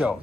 show.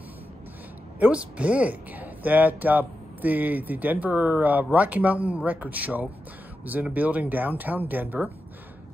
It was big. That uh, the the Denver uh, Rocky Mountain Record Show was in a building downtown Denver.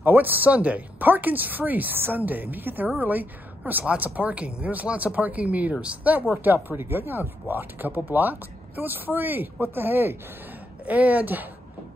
I went Sunday. Parking's free Sunday. If you get there early, there's lots of parking. There's lots of parking meters. That worked out pretty good. You know, I walked a couple blocks. It was free. What the hey? And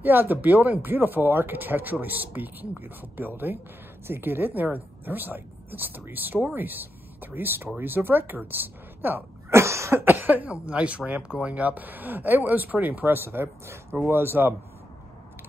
yeah, the building, beautiful architecturally speaking, beautiful building. So you get in there and there's like, it's three stories, three stories of records. Now, nice ramp going up. It was pretty impressive. It, there was um,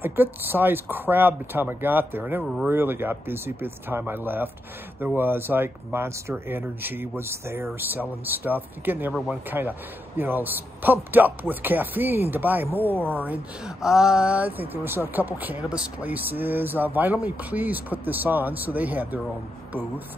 a good sized crowd the time I got there, and it really got busy by the time I left. There was like Monster Energy was there selling stuff, getting everyone kind of, you know, pumped up with caffeine to buy more. And uh, I think there was a couple cannabis places. Uh, Me Please put this on, so they had their own booth.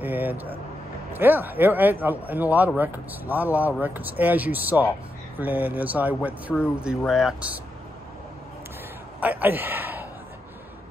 And uh, yeah, and, and a lot of records, a lot, a lot of records, as you saw. And as I went through the racks, I, I,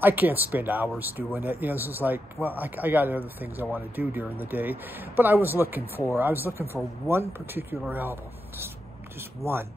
I can't spend hours doing it. You know, it's like, well, I, I got other things I want to do during the day. But I was looking for, I was looking for one particular album, just, just one.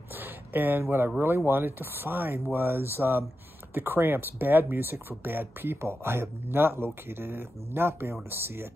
And what I really wanted to find was um, the Cramps, Bad Music for Bad People. I have not located it, have not been able to see it.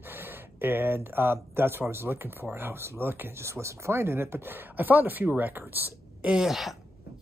And um, that's what I was looking for. And I was looking, just wasn't finding it. But I found a few records. And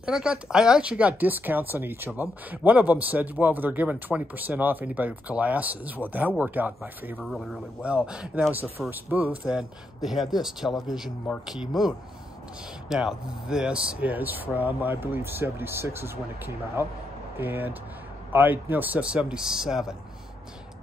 and I got, I actually got discounts on each of them. One of them said, well, they're giving 20% off anybody with glasses. Well, that worked out in my favor really, really well. And that was the first booth. And they had this television marquee moon. Now, this is from, I believe, 76 is when it came out. And I, know, 77.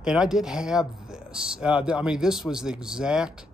And I did have this. Uh, I mean, this was the exact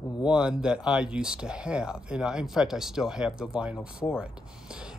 one that I used to have. And I, in fact, I still have the vinyl for it.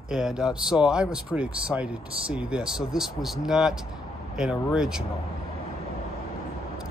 And uh, so I was pretty excited to see this. So this was not an original.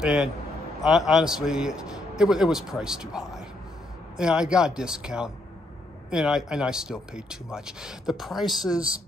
And I, honestly, it, it, was, it was priced too high. And I got a discount, and I, and I still paid too much. The prices,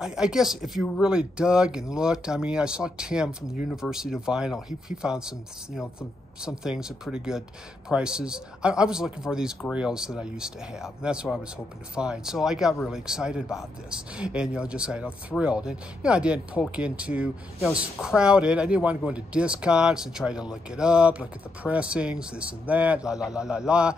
I, I guess if you really dug and looked, I mean, I saw Tim from the University of Vinyl. He, he found some, you know, some some things at pretty good prices. I, I, was looking for these grails that I used to have. And that's what I was hoping to find. So I got really excited about this and, you know, just kind of thrilled. And, you know, I didn't poke into, you know, it's crowded. I didn't want to go into Discogs and try to look it up, look at the pressings, this and that, la, la, la, la, la.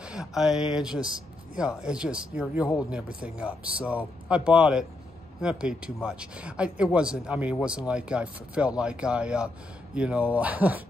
I just, you know, it's just, you're, you're holding everything up. So I bought it. I paid too much. I, it wasn't, I mean, it wasn't like I felt like I, uh, you know,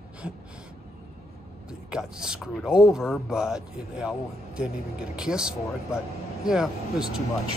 got screwed over, but, you know, didn't even get a kiss for it. But, yeah, it was too much.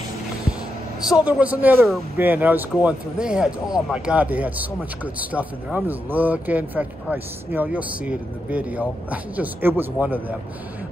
So there was another bin I was going through. They had, oh my God, they had so much good stuff in there. I'm just looking. In fact, probably, you know, you'll see it in the video. just, it was one of them.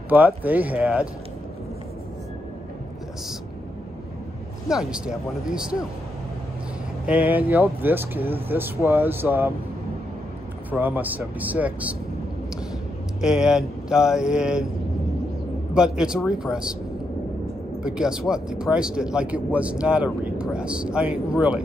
But they had Now I used to have one of these too. And, you know, this, this was um, from a 76 and, uh, but it's a repress. But guess what? They priced it like it was not a repress. I mean, really.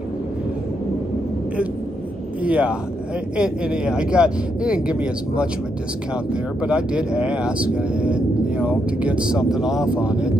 It, yeah, and, and, I got. They didn't give me as much of a discount there, but I did ask, and you know, to get something off on it.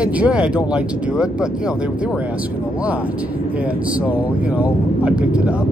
And generally, I don't like to do it, but you know, they they were asking a lot, and so you know, I picked it up.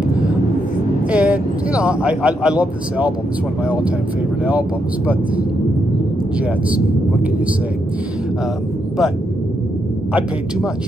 And, you know, I, I, I love this album. It's one of my all-time favorite albums, but Jets, what can you say? Um, but I paid too much.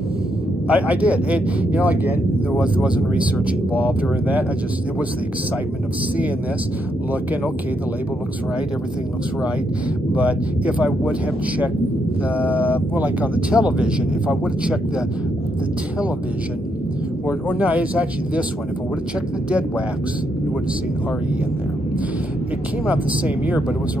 I, I, did. And, you know, again, there, was, there wasn't research involved or that. I just, it was the excitement of seeing this, looking, okay, the label looks right, everything looks right. But if I would have checked the, well, like on the television, if I would have checked the, the television or, or no, it's actually this one. If I would have checked the dead wax, you would have seen RE in there. It came out the same year, but it was a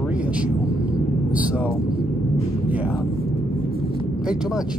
reissue. So, yeah, paid too much.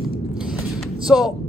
So,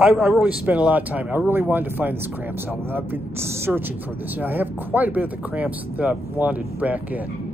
I, I, really spent a lot of time. I really wanted to find this Cramps album. I've been searching for this. And I have quite a bit of the Cramps that I wanted back in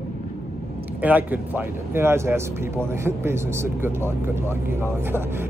and I couldn't find it. And I was asking people, and they basically said, "Good luck, good luck." You know,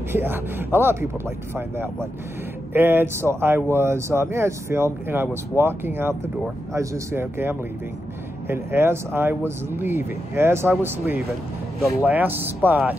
yeah. A lot of people would like to find that one. And so I was, um, yeah, it's filmed, and I was walking out the door. I was just saying, okay, I'm leaving. And as I was leaving, as I was leaving, the last spot,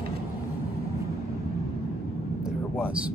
there it was.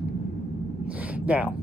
Now,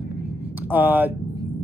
uh,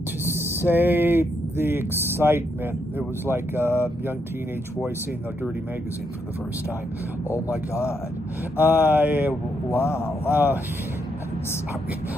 to say the excitement, it was like a young teenage boy seeing the Dirty Magazine for the first time. Oh my God. I, wow. Uh, sorry.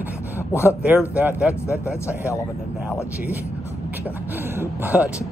Well, there, that, that's, that, that's a hell of an analogy. but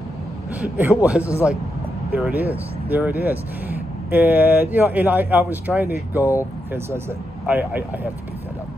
it was, it was like, there it is. There it is. And, you know, and I, I was trying to go, as I said, I, I, have to.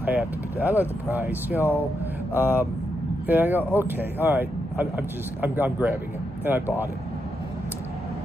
I have to that I like the price, you know. Um, and I go, okay, all right. I'm, I'm just, I'm, I'm grabbing it. And I bought it.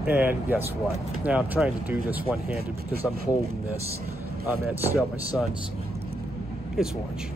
And guess what? Now I'm trying to do this one-handed because I'm holding this um, at still my son's. It's orange.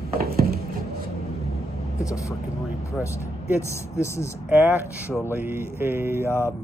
It's a freaking repress. It's, this is actually a, um,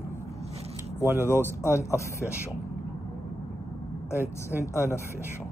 one of those unofficial. It's an unofficial.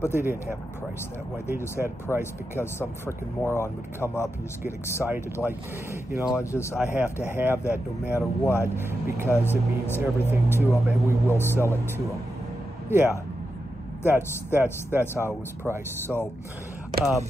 But they didn't have it priced that way. They just had it priced because some freaking moron would come up and just get excited. Like, you know, I just, I have to have that no matter what because it means everything to them and we will sell it to them. Yeah, that's, that's, that's how it was priced. So, um,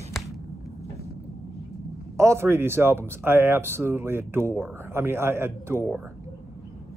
all three of these albums I absolutely adore. I mean, I adore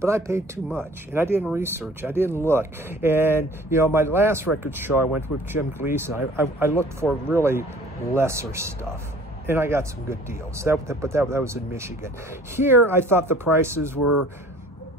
but I paid too much and I didn't research. I didn't look. And, you know, my last record show, I went with Jim Gleason. I, I, I looked for really lesser stuff and I got some good deals. That, that, but that, that was in Michigan. Here, I thought the prices were,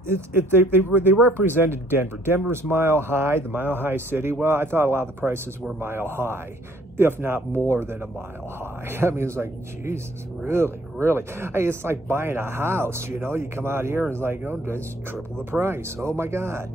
it, it, they, they, they represented Denver. Denver's mile high, the mile high city. Well, I thought a lot of the prices were mile high if not more than a mile high. I mean, it's like, Jesus, really, really? I mean, it's like buying a house, you know? You come out here and it's like, oh, it's triple the price. Oh, my God.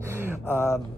Um,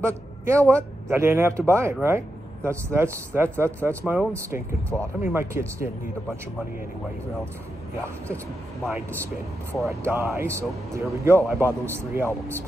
but you know what? I didn't have to buy it, right? That's, that's, that's, that's, that's my own stinking fault. I mean, my kids didn't need a bunch of money anyway, you know? Yeah, that's mine to spend before I die. So there we go. I bought those three albums.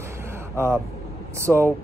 Um, so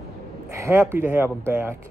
happy to have them back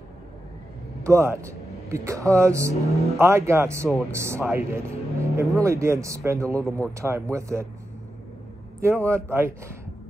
but because I got so excited and really did spend a little more time with it, you know what? I,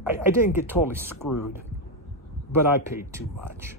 I, I didn't get totally screwed, but I paid too much.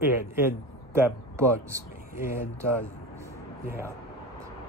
And, and that bugs me. And, uh, yeah,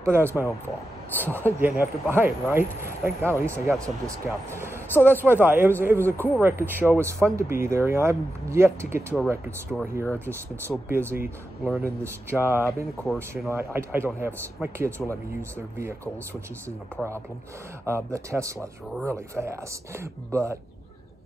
but that was my own fault. So I didn't have to buy it, right? Thank God, at least I got some discount. So that's what I thought. It was it was a cool record show. It was fun to be there. You know, I'm yet to get to a record store here. I've just been so busy learning this job, and of course, you know, I I, don't have my kids will let me use their vehicles, which isn't a problem. Uh, the Tesla is really fast, but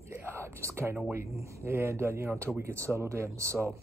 yeah, I'm just kind of waiting, and uh, you know, until we get settled in. So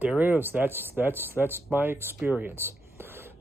there is. That's that's that's my experience.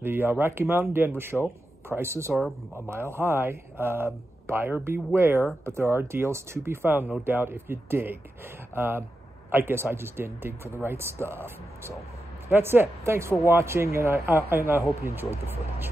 The uh, Rocky Mountain Denver show prices are a mile high. Um, buyer beware, but there are deals to be found, no doubt, if you dig. Um, I guess I just didn't dig for the right stuff. So that's it. Thanks for watching, and I, I, and I hope you enjoyed the footage.